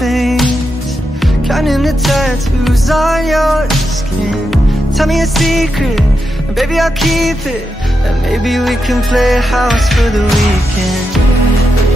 things, counting the tattoos on your skin. Tell me a secret, and baby I'll keep it. And maybe we can play house for the weekend.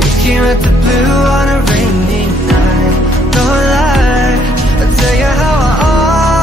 You came at the blue on a rainy night. No lie, I'll tell you how I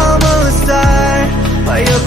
almost died. While you're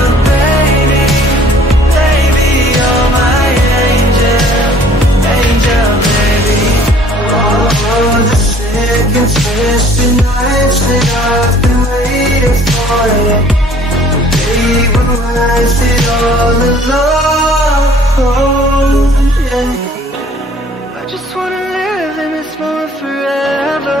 I just wanna live in this moment forever.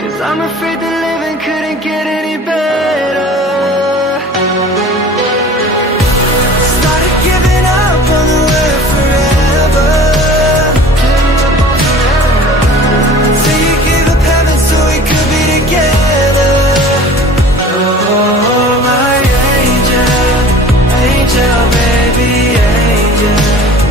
Cause I'm afraid that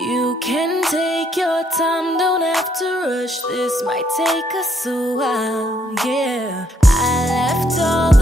You can take your time, don't have to rush. This might take us a while, yeah. I left all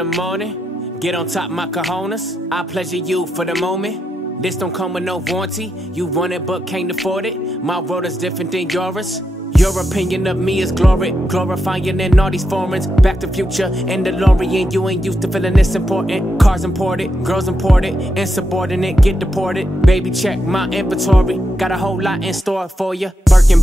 in the morning. Get on top my cojones. I pleasure you for the moment. This don't come with no warranty. You want it but can't afford it. My road is different than yours. Your opinion of me is glory, glorifying in all these foreigns. Back to future and DeLorean, you ain't used to feeling this important. Cars imported, girls imported, insubordinate, get deported. Baby, check my inventory, got a whole lot in store for ya. Birkin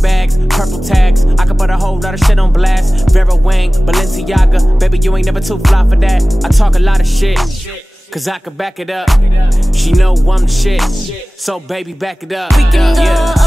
bags, purple tags, I could put a whole lot of shit on blast. Vera Wang, Balenciaga, baby, you ain't never too fly for that. I talk a lot of shit. Cause I can back it up. She know I'm the shit. So baby, back it up. We can go.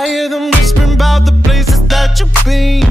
I hear them whispering about the places that you've been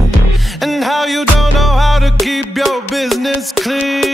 and how you don't know how to keep your business clean.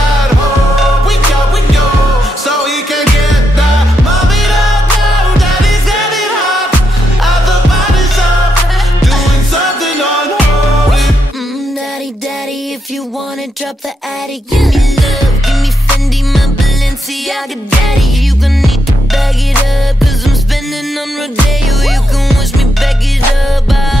wanna drop the attic. Give me love, give me Fendi, my Balenciaga daddy. You gon' need to bag it up Cause I'm spending on Rodeo. You can wish me back it up. I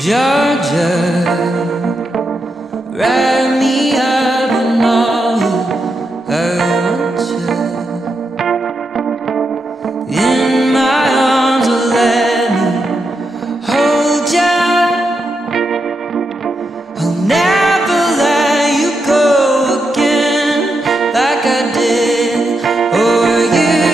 Georgia. Right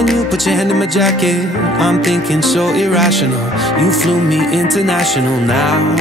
When you put your hand in my jacket, I'm thinking so irrational. You flew me international now.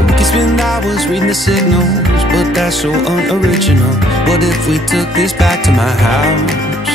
We can spend hours reading the signals, but that's so unoriginal. What if we took this back to my house?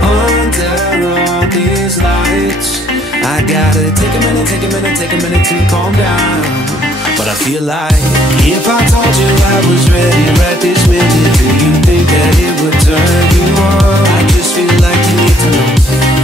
Under all these lights, I gotta take a minute, take a minute, take a minute to calm down. But I feel like if I told you I was ready right this minute, do you think that it would turn you on? Feel like you need to know.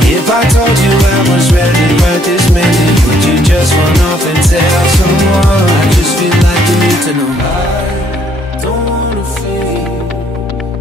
If I told you I was ready right this minute, would you just run off and tell someone? I just feel like you need to know. I don't wanna feel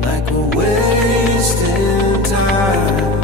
like we're wasting time.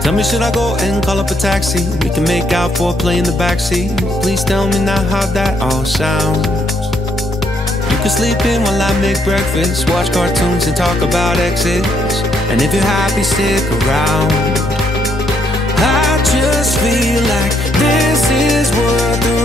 Tell me, should I go and call up a taxi? We can make out for a play in the backseat. Please tell me now how that all sounds. You can sleep in while I make breakfast, watch cartoons and talk about exits. And if you're happy, stick around. I just feel like this is worth the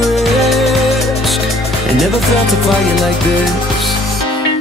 risk. I never felt a fire like this.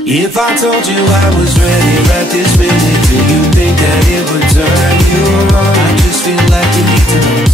If I told you I was ready right this minute, do you think that it would turn you on? I just feel like you need to know.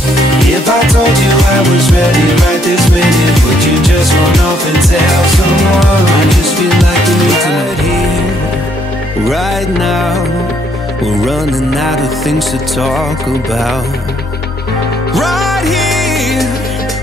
If I told you I was ready right this minute, would you just run off and tell someone? I just feel like you need to know. Right here, right now, we're running out of things to talk about. Right here,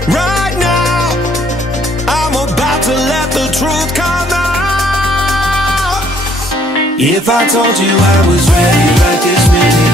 right now, I'm about to let the truth come out. If I told you I was ready right this minute,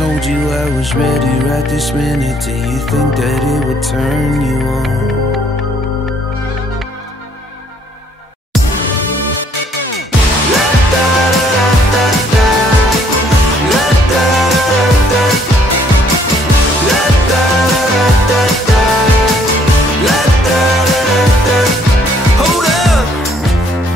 told you I was ready right this minute. Do you think that it would turn you on?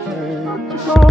Oh.